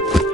You